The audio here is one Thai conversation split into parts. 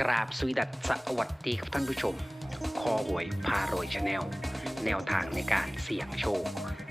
กราบสวีดัสสวัสดีครับท่านผู้ชม คอหวยพารวยชาแนล แนวทางในการเสี่ยงโชค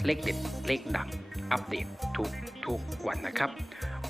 เลขเด็ด เลขดัง อัปเดตทุกทุกวันนะครับ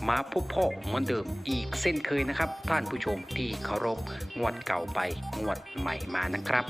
มาพบพ่อเหมือนเดิมอีกเส้นเคยนะครับ ท่านผู้ชมที่เคารพงวดเก่าไปงวดใหม่มานะครับ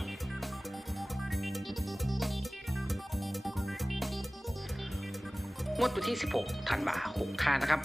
งวดวันที่ 16ธันวาคมค่านะครับ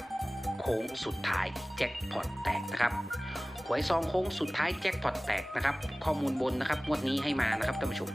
โค้งสุดท้ายแจ็คพอตแตกนะครับ หวยซองโค้งสุดท้ายแจ็คพอตแตกนะครับ ข้อมูลบนนะครับงวดนี้ให้มานะครับท่านผู้ชม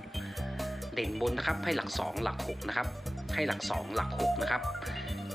เด่นบนนะครับให้หลัก 2 หลัก6นะครับให้หลัก 2 หลัก6นะครับ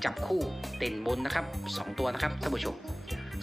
จับคู่เด่นบนนะครับ 2 ตัวนะครับท่านผู้ชม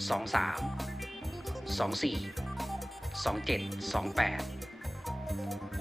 2 3 2 4 2 7 2 8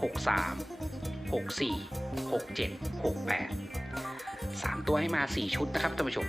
6 3 6 4 6 7 6 8สามตัวให้มา 4 ชุดนะครับท่านผู้ชม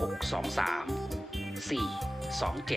6 2 3 4 2 7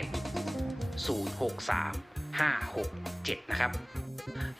0 6 3 5 6 7นะครับ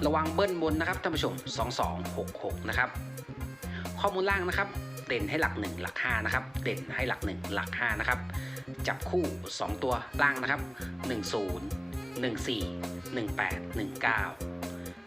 ระวังเบิ้ลบนนะครับท่านผู้ชม 2 2 6 6 นะครับ ข้อมูลล่างนะครับ เด่นให้หลัก 1 หลัก 5 นะครับ เด่นให้หลัก 1 หลัก 5 นะครับ จับคู่ 2 ตัวล่างนะครับ 1 0 1 4 1 8 1 9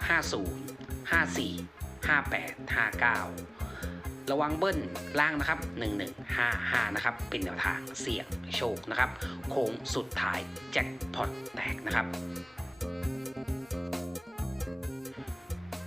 50 54 58 59 ระวังเบิ้ลล่างนะครับ 1155 นะครับ เป็นแนวทางเสี่ยงโชคนะครับ โค้งสุดท้ายแจ็คพอตแตกนะครับ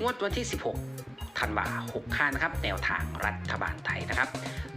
งวดวันที่ 16ธันวา65 นะครับ แนวทางรัฐบาลไทยนะครับ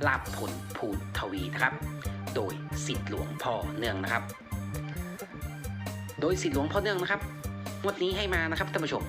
ลาบผลภูทวีนะครับ โดยสิทธิหลวงพ่อเนื่องนะครับ โดยสิทธิหลวงพ่อเนื่องนะครับ งวดนี้ให้มานะครับท่านผู้ชม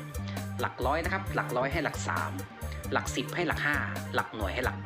หลักร้อยนะครับ หลักร้อยให้หลัก 3 หลัก 10 ให้หลัก 5 หลักหน่วยให้หลัก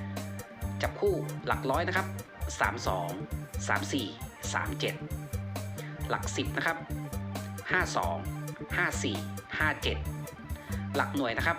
8 จับคู่หลักร้อยนะครับ 32 34 37 หลัก 10 นะครับ 52 54 57 หลักหน่วยนะครับ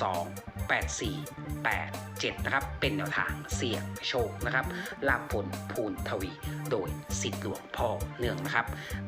82 84 87 นะครับ เป็นแนวทางเสี่ยงโชคนะครับลาภผลภูนทวี โดยสิทธิหลวงพ่อเนื่องนะครับ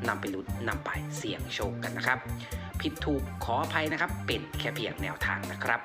นำไปลุ้นนำไปเสี่ยงโชคกันนะครับ ผิดถูกขออภัยนะครับ เป็นแค่เพียงแนวทางนะครับ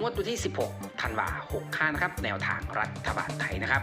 งวดวันที่ 16ธันวา65นะครับ แนวทางรัฐบาลไทยนะครับ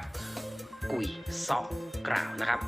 กุยซอกกราวนะครับ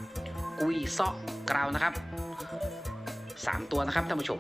กุยซอกกราวนะครับ 3 ตัวนะครับท่านผู้ชม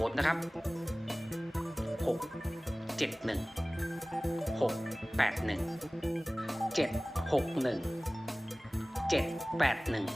บนนะครับ 6 7 1 6 8 1 7 6 1 7 8 1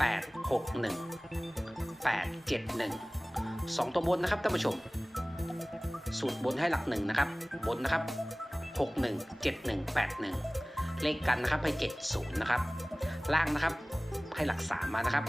8 6 1 8 7 1 2 ตัวบนนะครับท่านผู้ชม สูตรบนให้หลักหนึ่งนะครับ บนนะครับ 61 71 81 เลขกันนะครับให้70นะครับ ล่างนะครับให้หลัก 3 มานะครับ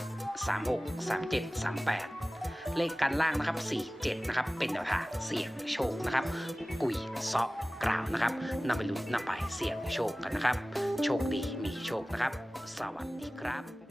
36 37 38 เลขกันล่างนะครับ 47 นะครับ เป็นแนวทางเสี่ยงโชคนะครับ กุยซอกกราวนะครับนำไปลุ้นนำไปเสี่ยงโชคกันนะครับ โชคดีมีโชคนะครับ สวัสดีครับ